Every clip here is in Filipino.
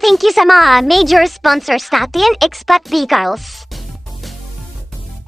thank you sa mga major sponsors natin, Expat Beagles.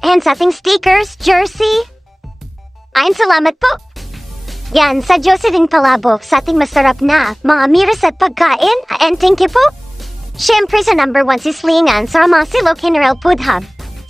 And sa ating stickers, jersey. Ayon salamat po. Yan, sa Jocelyn Palabok sa ating masarap na mga miras at pagkain. And thank you po. Siyempre sa number one si Slingan sa Masilo General Food.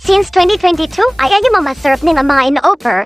Since 2022, ay ay yung mga masarap nila mga in-offer.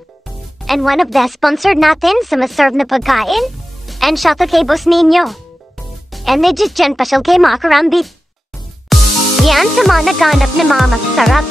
And one of the sponsored natin sa masarap na pagkain. And shout out kay Boss Ninyo. And legit dyan pa siya kay mga karambit. Yan sa mga naghanap ng mga masarap.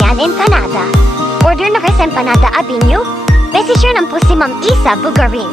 Yan empanada. Order na kayo empanada Avenue. Message nyo ng po si Ma'am Isa Bugarin.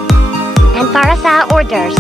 And para sa orders,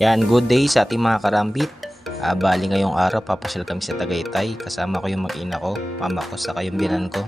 Yan, good day sa ating mga karambit. Ah, bali ngayong araw, papasyal kami sa Tagaytay. Kasama ko yung mag-ina ko, mama ko, sa yung binan ko.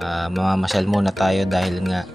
Ah, mamamasyal muna tayo dahil nga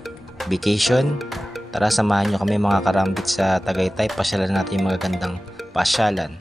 vacation. Tara, samahan nyo kami mga karambit sa Tagaytay. Pasyalan natin yung mga gandang pasyalan.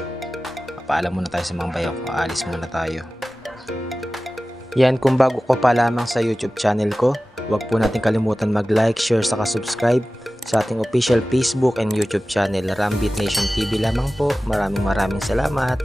Papaalam muna tayo sa mga bayo ko. Aalis muna tayo. Yan, kung bago ko pa lamang sa YouTube channel ko, huwag po natin kalimutan mag-like, share, saka subscribe sa ating official Facebook and YouTube channel, Rambit Nation TV lamang po. Maraming maraming salamat.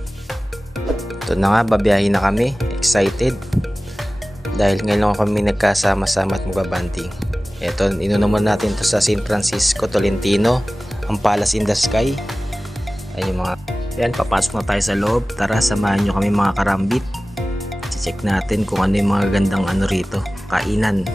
Ito na nga, babiyahin na kami. Excited. Dahil ngayon lang kami nagkasama-sama at magbabanting. Ito, inunaman natin to sa St. Francisco Tolentino, ang Palace in the Sky. Ayun mga... Yan, papasok na tayo sa loob. Tara, samahan nyo kami mga karambit. Check natin kung ano yung mga gandang ano rito. Kainan.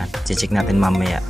At check natin mamaya.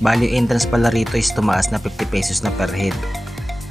Yung entrance pala rito is tumaas na 50 pesos na per head.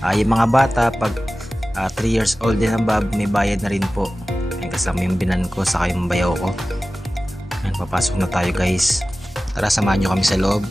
Uh, yung mga bata pag 3 uh, years old and above may bayad na rin po. Ayun, kasama yung binan ko saka yung bayaw ko. Ayun, papasok na tayo guys. Tara samahan nyo kami sa loob.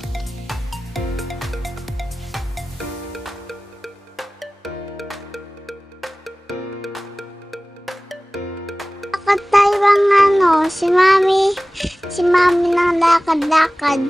Lakad tayo bang ano, si Mami, si Mami ng lakad-lakad.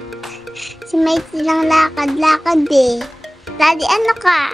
Si Maite ng lakad-lakad eh. Daddy, ano ka?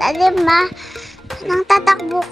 Daddy, ma, nang tatakbo,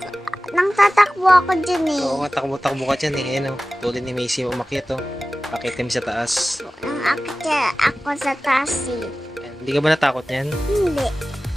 nang tatakbo ako dyan eh. Oo nga, takbo-takbo ka dyan eh. Ayun, oh. tulad ni Macy umakyat oh. Pakitim sa taas. Nang akit ako sa taas eh. Hindi ka ba natakot yan? Hindi.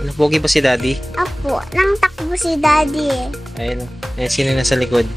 Ano, pogi pa si daddy? Opo, nang takbo si Daddy eh. Ayun, oh. Ayun, sino nasa likod?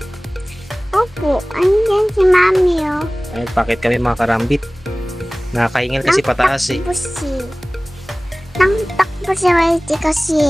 Opo, andyan si Mami oh. Ayun, pakit kami mga karambit. Nakakahingal kasi Nang pataas eh. takbo si... Nang takbo si Maite kasi.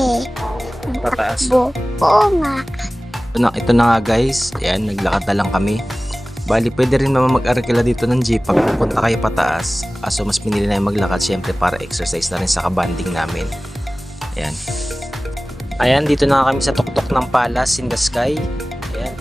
Nang Pataas. takbo. Oo nga. Ito na, ito na nga guys. Ayan, naglakad na lang kami. Bali, pwede rin naman mag-arkila dito ng jeep pag pupunta kayo pataas. Aso, mas pinili na yung maglakad syempre para exercise na rin sa kabanding namin. Ayan. Ayan, dito na kami sa tuktok ng Palace in the Sky. Ayan.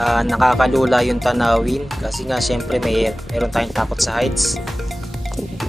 Ah, nakakalula yung tanawin kasi nga syempre may meron tayong takot sa heights.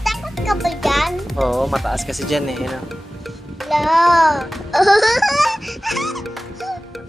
Takot ka ba dyan? Oo, mataas kasi dyan eh. Ano? No.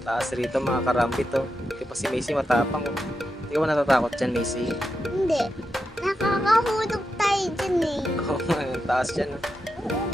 Taas rito mga karambit to. Hindi pa si Macy matapang. oh. Hindi ka ba natatakot dyan, Macy? Hindi. Nakakahulog tayo dyan eh. Oo, ang taas dyan. Oh.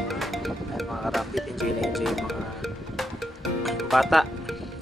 Ay, mga karambit, enjoy na enjoy mga bata.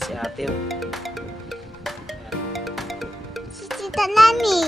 Si ate. oh. Tita Nani.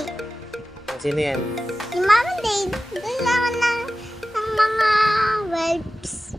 Sino yan? Si Mama Dave. Doon lang ng, ng mga whelps.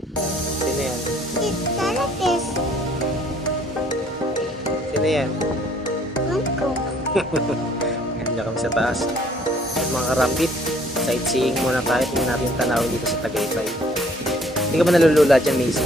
Sino yan? Si Tarates. Sino yan? Ewan ko. Nandiyan kami sa taas. At mga karambit, sightseeing muna tayo. Tingnan natin yung tanawin dito sa Tagaytay. Hindi ka ba nalulula dyan, Macy?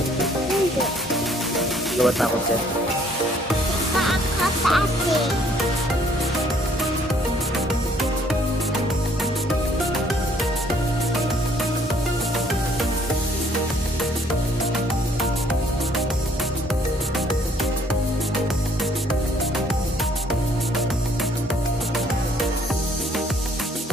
Hindi. Hindi ka ba takot dyan? Kaaka sa ate.